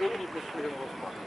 irgendwie müssen wir irgendwas machen.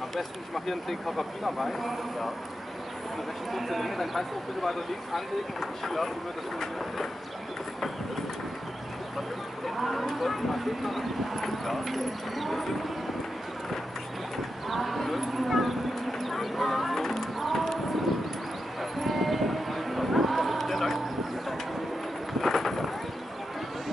Am besten, ich mache hier einen kleinen Karabiner rein. Ja. Eine recht kurze Länge, dann kannst du auch bitte weiter links anlegen und ich schlafe über das Ding hier. Ja.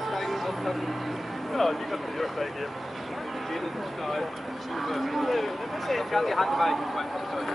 Aussteigen aufpassen. Ja, die können wir hier gleich geben. Jede Sicherheit. Ich kann die Hand reichen beim Aussteigen.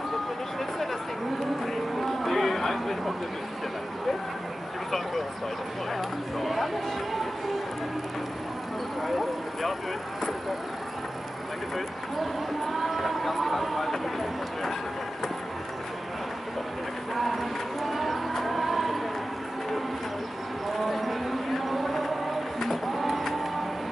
Nee, eigentlich kommt ihr nicht. Vielen Dank. Die bezahlen für uns weiter. Ja, schön.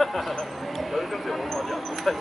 Nee, ik 되면 niet met. 가지?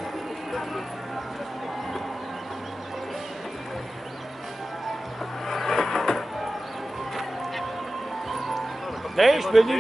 Nee, ik ben niet.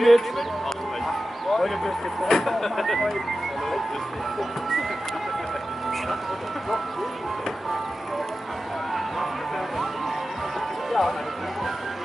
Ja.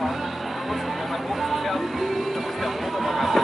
Thank you.